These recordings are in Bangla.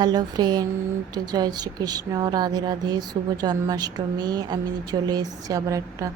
হ্যালো ফ্রেন্ড জয় শ্রীকৃষ্ণ রাধে রাধে শুভ জন্মাষ্টমী আমি চলে এসেছি আবার একটা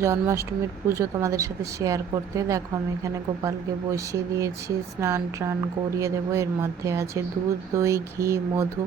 জন্মাষ্টমীর পুজো তোমাদের সাথে শেয়ার করতে। দেখো, আমি এখানে গোপালকে বসিয়ে দিয়েছি। স্নান, টান করিয়ে দেবো। এর মধ্যে আছে দুধ, দই, ঘি, মধু,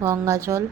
গঙ্গা জল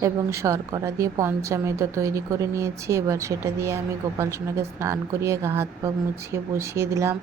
এবং শর্করা দিয়ে পঞ্চামৃত তৈরি করে নিয়েছি। এবার সেটা দিয়ে আমি গোপাল সোনাকে স্নান করিয়ে গা, হাত, পা মুছিয়ে বসিয়ে দিলাম।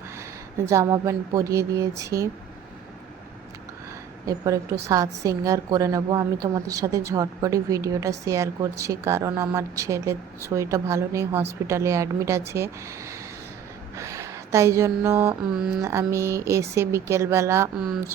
জামা প্যান্ট পরিয়ে দিয়েছি। এরপর একটু সাত সিঙ্গার করে নেব। আমি তোমাদের সাথে ঝটপটি ভিডিওটা শেয়ার করছি, কারণ আমার ছেলের শরীরটা ভালো নেই, হসপিটালে অ্যাডমিট আছে। তাই জন্য আমি এসে বিকেলবেলা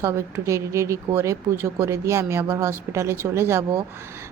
সব একটু রেডি রেডি করে পুজো করে দিয়ে আমি আবার হসপিটালে চলে যাব।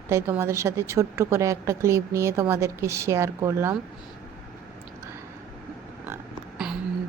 তাই তোমাদের সাথে ছোট্ট করে একটা ক্লিপ নিয়ে তোমাদেরকে শেয়ার করলাম।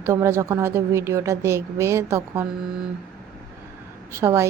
তোমরা যখন হয়তো ভিডিওটা দেখবে, তখন সবাই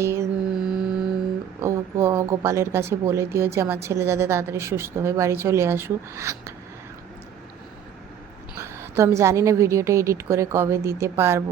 গোপালের কাছে বলে দিও যে আমার ছেলে যাতে তাড়াতাড়ি সুস্থ হয়ে বাড়ি চলে আসুক। তো আমি জানি না ভিডিওটা এডিট করে কবে দিতে পারব।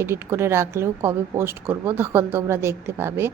এডিট করে রাখলেও কবে পোস্ট করব, তখন তোমরা দেখতে পাবে।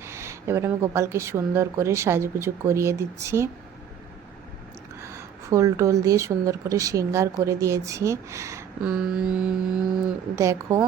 এবার আমি গোপালকে সুন্দর করে সাজগুজু করিয়ে দিচ্ছি। ফুল টুল দিয়ে সুন্দর করে সিঙ্গার করে দিয়েছি। দেখো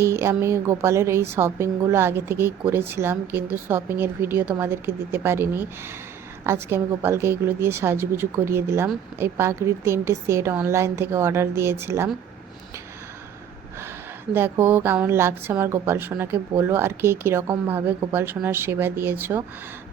এই আমি গোপালের এই শপিংগুলো আগে থেকেই করেছিলাম, কিন্তু শপিংয়ের ভিডিও তোমাদেরকে দিতে পারিনি। আজকে আমি গোপালকে এগুলো দিয়ে সাজগুজু করিয়ে দিলাম। এই পাখির তিনটে সেট অনলাইন থেকে অর্ডার দিয়েছিলাম। দেখো কেমন লাগছে আমার গোপাল সোনাকে বলো, আর কে কীরকমভাবে গোপাল সোনার সেবা দিয়েছ,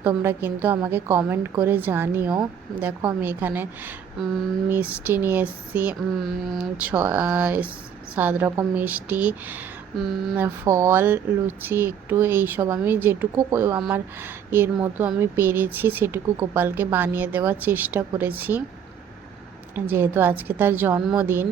তোমরা কিন্তু আমাকে কমেন্ট করে জানিও। দেখো আমি এখানে মিষ্টি নিয়ে এসেছি ছ সাত রকম মিষ্টি ফল, লুচি, একটু এইসব আমি যেটুকু আমার এর মতো আমি পেরেছি, সেটুকু গোপালকে বানিয়ে দেওয়ার চেষ্টা করেছি। যেহেতু আজকে তার জন্মদিন,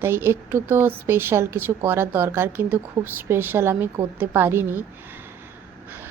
তাই একটু তো স্পেশাল কিছু করার দরকার, কিন্তু খুব স্পেশাল আমি করতে পারিনি।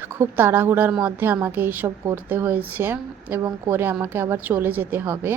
খুব তাড়াহুড়ার মধ্যে আমাকে এইসব করতে হয়েছে এবং করে আমাকে আবার চলে যেতে হবে।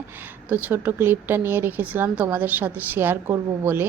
তো ছোট্ট ক্লিপটা নিয়ে রেখেছিলাম, তোমাদের সাথে শেয়ার করব বলে।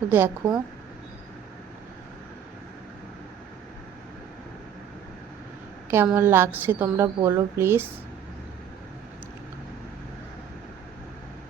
তো দেখো। কেমন লাগছে তোমরা বলো প্লিজ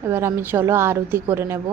এবার আমি চলো আরতি করে নেব।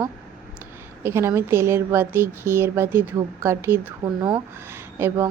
এখানে আমি তেলের বাতি, ঘিয়ের বাতি, ধূপকাঠি, ধুনো এবং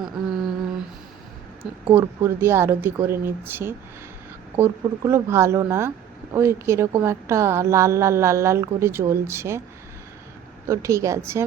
কর্পূর দিয়ে আরতি করে নিচ্ছি। কর্পূরগুলো ভালো না। ওই কীরকম একটা লাল লাল লাল লাল করে জ্বলছে। তো ঠিক আছে।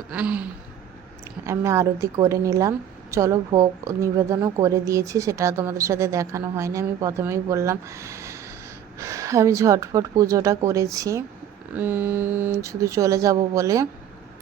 আমি আরতি করে নিলাম। চলো ভোগ নিবেদনও করে দিয়েছি, সেটা তোমাদের সাথে দেখানো হয়নি। আমি প্রথমেই বললাম, আমি ঝটফট পুজোটা করেছি। শুধু চলে যাব বলে।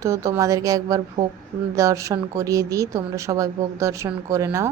তো তোমাদেরকে একবার ভোগ দর্শন করিয়ে দিই। তোমরা সবাই ভোগ দর্শন করে নাও।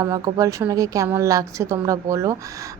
আমার গোপাল সোনাকে কেমন লাগছে তোমরা বলো।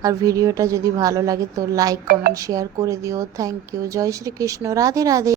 আর ভিডিওটা যদি ভালো লাগে তো লাইক কমেন্ট শেয়ার করে দিও। থ্যাংক ইউ জয় শ্রীকৃষ্ণ। রাধে রাধে।